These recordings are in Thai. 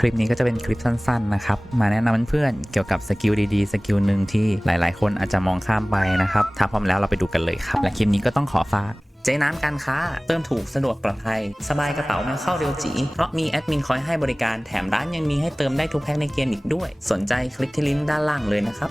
คลิปนี้ก็จะเป็นคลิปสั้นๆนะครับ มาแนะนำเพื่อนๆเกี่ยวกับสกิลดีๆ สกิลหนึ่งที่หลายๆ คนอาจจะมองข้ามไปนะครับ ถ้าพร้อมแล้วเราไปดูกันเลยครับ และคลิปนี้ก็ต้องขอฝากเจ๊น้ำการค้า เติมถูกสะดวกปลอดภัย สบายกระเป๋าไม่เข้าเร็วจี เพราะมีแอดมินคอยให้บริการแถมร้านยังมีให้เติมได้ทุกแพ็คในเกมอีกด้วย สนใจคลิกที่ลิงก์ด้านล่างเลยนะครับ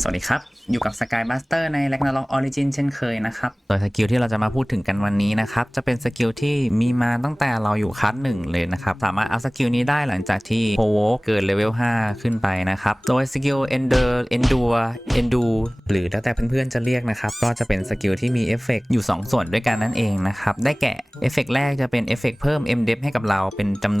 สวัสดีครับ อยู่กับ Sky Buster ใน Ragnarok Origin เช่นเคยนะครับ โดยสกิลที่เราจะมาพูดถึงกันวันนี้นะครับ จะเป็นสกิลที่มีมาตั้งแต่เราอยู่คัสหนึ่งเลยนะครับ สามารถเอาสกิลนี้ได้หลังจากที่โ o โวเกินเลเวล 5 ขึ้นไปนะครับ โดยสกิล Ender Endure Endu หรือแล้วแต่เพื่อนๆจะเรียกนะครับ ก็จะเป็นสกิลที่มีเอฟเฟกต์อยู่ 2 ส่วนด้วยกันนั่นเองนะครับ ได้แก่เอฟเฟกต์แรกจะเป็นเอฟเฟกต์เพิ่ม m d e p ให้กับเราเป็นจำ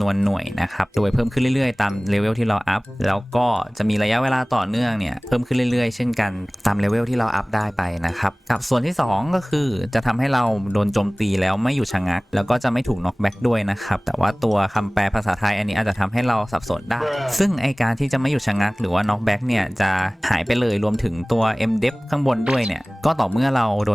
นวนหน่วยนะครับ โดยเพิ่มขึ้นเรื่อยๆ ตามเลเวลที่เราอัพ แล้วก็จะมีระยะเวลาต่อเนื่องเนี่ยเพิ่มขึ้นเรื่อยๆ เช่นกันตามเลเวลที่เราอัพได้ไปนะครับกับส่วนที่ 2 ก็คือจะทำให้เราโดนโจมตีแล้วไม่อยู่ชะงัก แล้วก็จะไม่ถูกน็อกแบ็กด้วยนะครับ แต่ว่าตัวคำแปลภาษาไทยอันนี้อาจจะทำให้เราสับสนได้ ซึ่งไอการที่จะไม่อยู่ชะงัก หรือว่าน็อกแบ็กเนี่ยจะหายไปเลยรวมถึงตัว M d e p ข้างบนด้วยเนี่ยก็ต่อเมื่อเราโด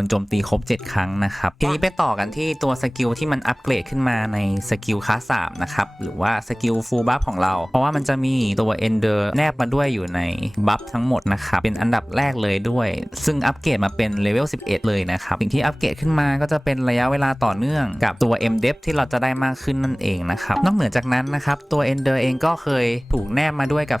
นโจมตีครบ 7 ครั้งนะครับทีนี้ไปต่อกันที่ตัวสกิลที่มันอัปเกรดขึ้นมาในสกิลคลาส3นะครับหรือว่าสกิลฟูลบัฟของเรา เพราะว่ามันจะมีตัว Ender แนบมาด้วยอยู่ในบัฟทั้งหมดนะครับเป็นอันดับแรกเลยด้วย ซึ่งอัปเกรดมาเป็นเลเวล 11 เลยนะครับ สิ่งที่อัปเกรดขึ้นมาก็จะเป็นระยะเวลาต่อเนื่องกับตัว M d e p ที่เราจะได้มากขึ้นนั่นเองนะครับ นอกเหนือจากนั้นนะครับ ตัว Ender เองก็เคยถูกแนบมาด้วยกับ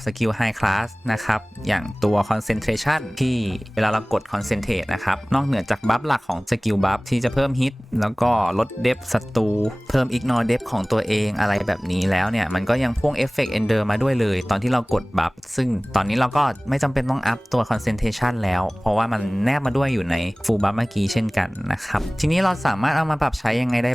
สกิล High Class นะครับ อย่างตัว Concentration ที่เวลาเรากด Concentrate นะครับ นอกเหนือจากบัฟหลักของสกิลบัฟที่จะเพิ่มฮิตแล้วก็ลดเดฟศัตรูเพิ่ม Ignore Depth ของตัวเองอะไรแบบนี้แล้วเนี่ย มันก็ยังพ่วงเอฟเฟกต์ Ender มาด้วยเลย ตอนที่เรากดบัฟซึ่งตอนนี้เราก็ไม่จำเป็นต้องอัพตัว Concentration แล้ว เพราะว่ามันแนบมาด้วยอยู่ใน Full Buff เมื่อกี้เช่นกันนะครับ ทีนี้เราสามารถเอามาปรับใช้ยังไงได้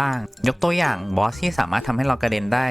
บ้าง ยกตัวอย่างบอสที่สามารถทำให้เรากระเด็นได้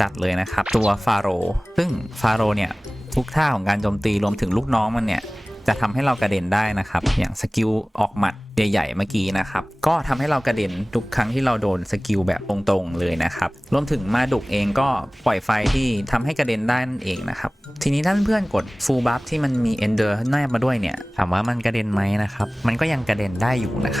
จัดๆเลยนะครับ ตัวฟาโรซึ่งฟาโรเนี่ยทุกท่าของการโจมตีรวมถึงลูกน้องมันเนี่ยจะทำให้เรากระเด็นได้นะครับ อย่างสกิลออกหมัดใหญ่ๆเมื่อกี้นะครับ ก็ทำให้เรากระเด็นทุกครั้งที่เราโดนสกิลแบบตรงๆเลยนะครับ รวมถึงมาดุกเองก็ปล่อยไฟที่ทำให้กระเด็นได้นั่นเองนะครับ ทีนี้ถ้าเพื่อนๆกด full buff ที่มันมี ender แนบมาด้วยเนี่ย ถามว่ามันกระเด็นไหมนะครับ มันก็ยังกระเด็นได้อยู่นะค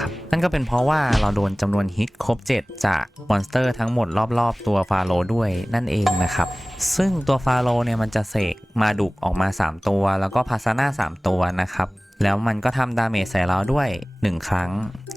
รับ นั่นก็เป็นเพราะว่าเราโดนจำนวนฮิตครบ 7 จากมอนสเตอร์ทั้งหมดรอบๆ ตัวฟาโลด้วยนั่นเองนะครับ ซึ่งตัวฟาโลเนี่ยมันจะเสกมาดุกออกมา 3 ตัว แล้วก็พาซาน่า3 ตัวนะครับ แล้วมันก็ทำดาเมจใส่เราด้วย 1 ครั้ง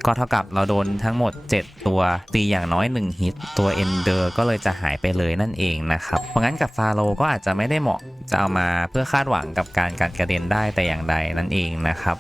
ก็เท่ากับเราโดนทั้งหมด 7 ตัว ตีอย่างน้อย 1 ฮิต ตัวเอนเดอร์ก็เลยจะหายไปเลยนั่นเองนะครับ เพราะงั้นกับฟาโลก็อาจจะไม่ได้เหมาะจะเอามาเพื่อคาดหวังกับการการกระเด็นได้แต่อย่างใดนั่นเองนะครับ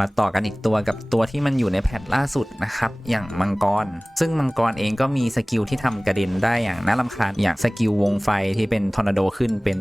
มาต่อกันอีกตัวกับตัวที่มันอยู่ในแพทล่าสุดนะครับ อย่างมังกร ซึ่งมังกรเองก็มีสกิลที่ทำกระเด็นได้อย่างน่าลำคาญอย่างสกิลวงไฟที่เป็นทอร์นาโดขึ้นเป็น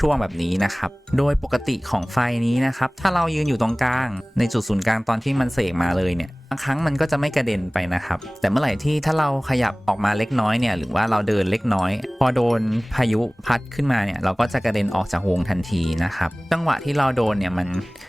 ช่วงๆแบบนี้นะครับ โดยปกติของไฟนี้นะครับ ถ้าเรายืนอยู่ตรงกลาง ในจุดศูนย์กลางตอนที่มันเสกมาเลยเนี่ยางครั้งมันก็จะไม่กระเด็นไปนะครับ แต่เมื่อไหร่ที่ถ้าเราขยับออกมาเล็กน้อยเนี่ยหรือว่าเราเดินเล็กน้อย พอโดนพายุพัดขึ้นมาเนี่ยเราก็จะกระเด็นออกจากวงทันทีนะครับจังหวะที่เราโดนเนี่ยมัน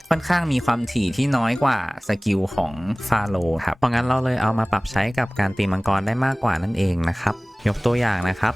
ค่อนข้างมีความถี่ที่น้อยกว่าสกิลของฟาโลครับเพราะงั้นเราเลยเอามาปรับใช้กับการตีมังกรได้มากกว่านั่นเองนะครับยกตัวอย่างนะครับ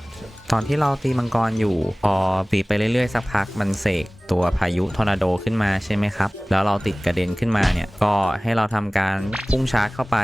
ตอนที่เราตีมังกรอยู่พอตีไปเรื่อยๆสักพักมันเสก ตัวพายุทอร์นาโดขึ้นมาใช่ไหมครับ แล้วเราติดกระเด็นขึ้นมาเนี่ย ก็ให้เราทำการพุ่งชาร์จเข้าไป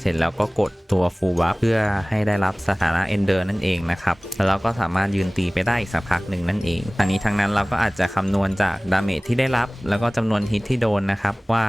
เสร็จแล้วก็กดตัวฟูลบัฟเพื่อให้ได้รับสถานะเอนเดอร์นั่นเองนะครับ แล้วเราก็สามารถยืนตีไปได้อีกสักพักหนึ่งนั่นเองทั้งนี้ทั้งนั้นเราก็อาจจะคำนวณจากดาเมจที่ได้รับ แล้วก็จำนวนฮิตที่โดนนะครับ ว่า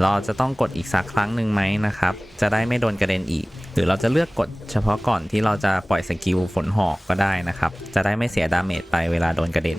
เราจะต้องกดอีกสักครั้งหนึ่งไหมนะครับ จะได้ไม่โดนกระเด็นอีกหรือเราจะเลือกกดเฉพาะก่อนที่เราจะปล่อยสกิลฝนหอกก็ได้นะครับ จะได้ไม่เสียดาเมจไปเวลาโดนกระเด็น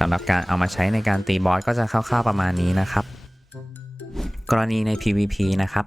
สำหรับการเอามาใช้ในการตีบอสก็จะคร่าวๆประมาณนี้นะครับ กรณีใน PVP นะครับ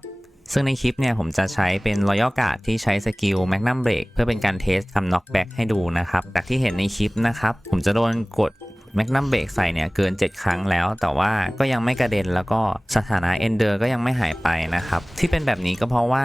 ซึ่งในคลิปเนี่ยผมจะใช้เป็น Royal Guard ที่ใช้สกิล Magnum Break เพื่อเป็นการเทสทำ Knockback ให้ดูนะครับ จากที่เห็นในคลิปนะครับ ผมจะโดนกดแมกนัมเบรกใส่เนี่ยเกิน 7 ครั้งแล้ว แต่ว่าก็ยังไม่กระเด็นแล้วก็สถานะเอนเดอร์ก็ยังไม่หายไปนะครับ ที่เป็นแบบนี้ก็เพราะว่า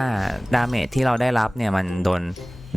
ดาเมจที่เราได้รับเนี่ยมันโดน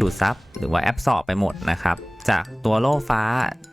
ดูดซับหรือว่าแอบสอบไปหมดนะครับ จากตัวโล่ฟ้า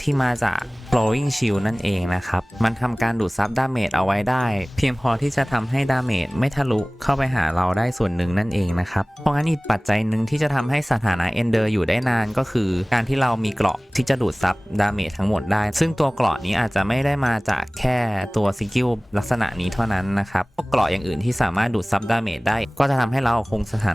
ที่มาจาก flowing shield นั่นเองนะครับ มันทำการดูดซับดาเมจเอาไว้ได้ เพียงพอที่จะทำให้ดาเมจไม่ทะลุเข้าไปหาเราได้ส่วนหนึ่งนั่นเองนะครับ เพราะงั้นอีกปัจจัยหนึ่งที่จะทำให้สถานะ Ender อยู่ได้นานก็คือ การที่เรามีเกราะที่จะดูดซับดาเมจทั้งหมดได้ ซึ่งตัวเกราะนี้อาจจะไม่ได้มาจากแค่ตัวสกิลลักษณะนี้เท่านั้นนะครับพวกเกราะอย่างอื่นที่สามารถดูดซับดาเมจได้ ก็จะทำให้เราคงสถา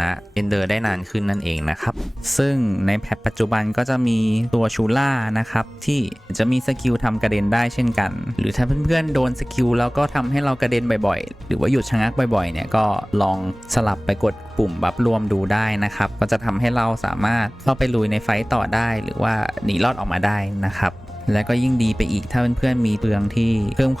นะ Ender ได้นานขึ้นนั่นเองนะครับ ซึ่งในแพทปัจจุบันก็จะมีตัวชูล่านะครับที่จะมีสกิลิลทำกระเด็นได้เช่นกัน หรือถ้าเพื่อนๆโดนสกิลแล้วก็ทำให้เรากระเด็นบ่อยๆ หรือว่าหยุดชะงักบ่อยๆเนี่ยก็ลองสลับไปกดปุ่มบัฟรวมดูได้นะครับ ก็จะทำให้เราสามารถเข้าไปลุยในไฟต์ต่อได้ หรือว่าหนีรอดออกมาได้นะครับ และก็ยิ่งดีไปอีกถ้าเพื่อนๆมีเปลืองที่เพิ่มค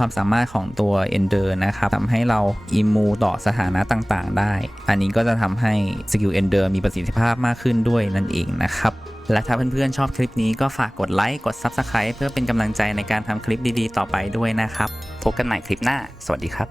วามสามารถของตัว Ender นะครับทำให้เราอิมูต่อสถานะต่างๆ ได้ อันนี้ก็จะทำให้สกิล Ender มีประสิทธิภาพมากขึ้นด้วยนั่นเองนะครับและถ้าเพื่อนๆชอบคลิปนี้ก็ฝากกดไลค์กด Subscribe เพื่อเป็นกำลังใจในการทำคลิปดีๆ ต่อไปด้วยนะครับ พบกันใหม่คลิปหน้า สวัสดีครับ